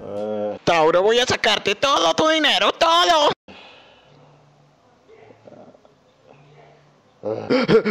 Uh, Tauro, voy a sacarte todo tu dinero, todo.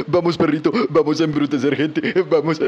Vamos, perrito, vamos a embrutecer gente, vamos.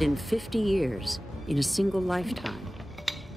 In 50 years, in a single lifetime,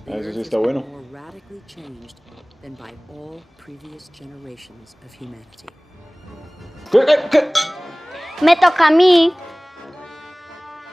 ah, Eso sí está bueno. more radically changed than by all previous generations of humanity. ¿Qué, qué, qué? Me toca a mí.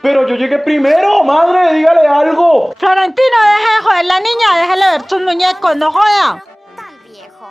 Pero yo llegué primero, madre, dígale algo. Florentino, deja de joder la niña, déjale ver sus muñecos, no joda. Tan viejo.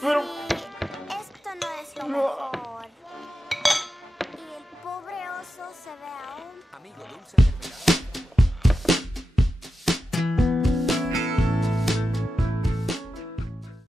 Pero, Esto no es lo mejor. Y el pobre oso se ve aún.